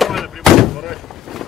Нормально, прибор поворачивай.